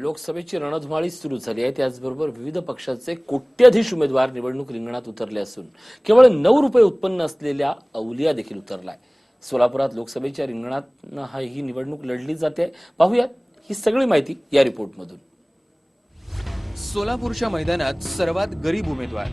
लोकसभेची रणधुमाळी सुरू झाली आहे. त्याचबरोबर विविध पक्षाचे कोट्यधीश उमेदवार निवडणूक रिंगणात उतरले असून केवळ नऊ रुपये उत्पन्न असलेल्या अवलिया देखील उतरलाय. सोलापुरात लोकसभेच्या रिंगणात हा ही निवडणूक लढली जाते. पाहूयात ही सगळी माहिती या रिपोर्टमधून. सोलापूरच्या मैदानात सर्वात गरीब उमेदवार.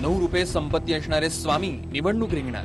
नऊ रुपये संपत्ती असणारे स्वामी निवडणूक रिंगणात.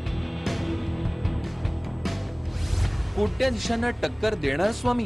कोट्याधीशांना टक्कर देणार स्वामी.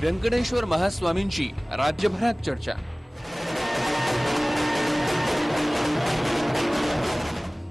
व्यंकटेश्वर महास्वामींची राज्यभरात चर्चा.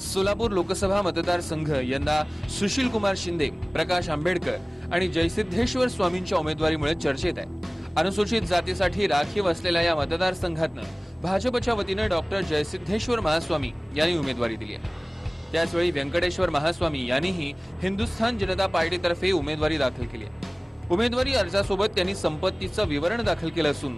सोलापूर लोकसभा मतदारसंघ यंदा सुशील कुमार शिंदे प्रकाश आंबेडकर आणि जयसिद्धेश्वर स्वामींच्या उमेदवारीमुळे चर्चेत आहे अनुसूचित जातीसाठी राखीव असलेल्या या मतदारसंघातनं भाजपच्या वतीनं डॉक्टर जयसिद्धेश्वर महास्वामी यांनी उमेदवारी दिली आहे. त्याचवेळी व्यंकटेश्वर महास्वामी यांनीही हिंदुस्थान जनता पार्टीतर्फे उमेदवारी दाखल केली आहे. उमेदवारी अर्जासोबत त्यांनी संपत्तीचं विवरण दाखल केलं असून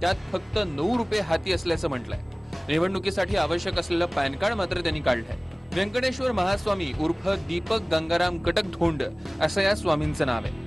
त्यात फक्त नऊ रुपये हाती असल्याचं म्हटलंय. निवडणुकीसाठी आवश्यक असलेलं पॅन कार्ड मात्र त्यांनी काढलंय. व्यंकटेश्वर महास्वामी उर्फ दीपक गंगाराम कटक धोंड असं या स्वामींचं नाव आहे.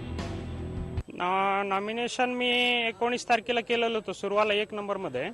नॉमिनेशन मी एकोणीस तारखेला केलेलं होतं सुरुवाला एक नंबरमध्ये.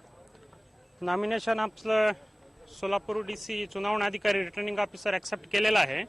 नॉमिनेशन आपलं सोलापूर डी सी चुनावणा अधिकारी रिटर्निंग ऑफिसर ऍक्सेप्ट केलेलं आहे.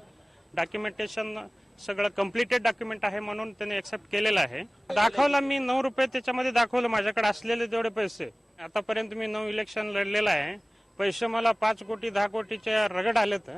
डॉक्युमेंटेशन सगळं कम्प्लिटेड डॉक्युमेंट आहे म्हणून त्याने ऍक्सेप्ट केलेलं आहे. दाखवलं मी नऊ रुपये त्याच्यामध्ये दाखवलं माझ्याकडे असलेले जेवढे पैसे. आतापर्यंत मी नऊ इलेक्शन लढलेलं आहे. पैसे मला पाच कोटी दहा कोटीच्या रगड आलेत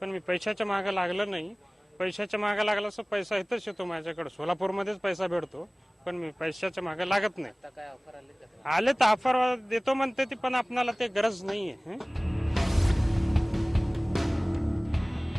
पण मी पैशाच्या मागे लागलं नाही. पैशाच्या मागे लागला असं पैसा इथंच येतो माझ्याकडे. सोलापूरमध्येच पैसा भेटतो पण मी पैशाच्या मागे लागत नाही. आले तर ऑफर देतो म्हणते ती पण आपणाला ते गरज नाहीये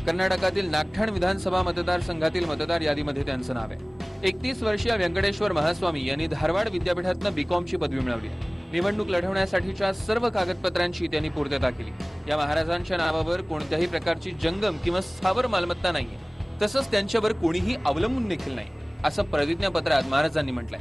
कर्नाटकातील नागठाण विधानसभा मतदारसंघातील मतदार यादीमध्ये त्यांचं नाव आहे. एकतीस वर्षीय व्यंकटेश्वर महास्वामी यांनी धारवाड विद्यापीठातनं बीकॉमची पदवी मिळवली. निवडणूक लढवण्यासाठीच्या सर्व कागदपत्रांची त्यांनी पूर्तता केली. या महाराजांच्या नावावर कोणत्याही प्रकारची जंगम किंवा स्थावर मालमत्ता नाहीये. तसंच त्यांच्यावर कोणीही अवलंबून देखील नाही असं प्रतिज्ञापत्रात महाराजांनी म्हटलंय.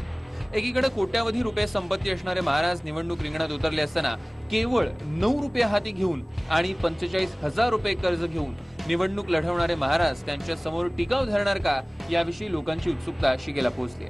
एकीकडे कोट्यावधी रुपये संपत्ती असणारे महाराज निवडणूक रिंगणात उतरले असताना केवळ नऊ रुपये हाती घेऊन आणि पंचेचाळीस हजार रुपये कर्ज घेऊन निवडणूक लढवणारे महाराज त्यांच्यासमोर टिकाव धरणार का याविषयी लोकांची उत्सुकता शिगेला पोहोचली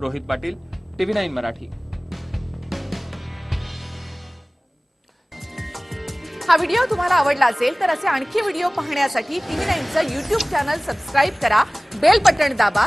रोहित पाटील टीव्ही नाईन मराठी. हा व्हिडिओ तुम्हाला आवडला असेल तर असे आणखी व्हिडिओ पाहण्यासाठी टीव्ही नाईनचं युट्यूब चॅनल सबस्क्राईब करा बेल बटण दाबा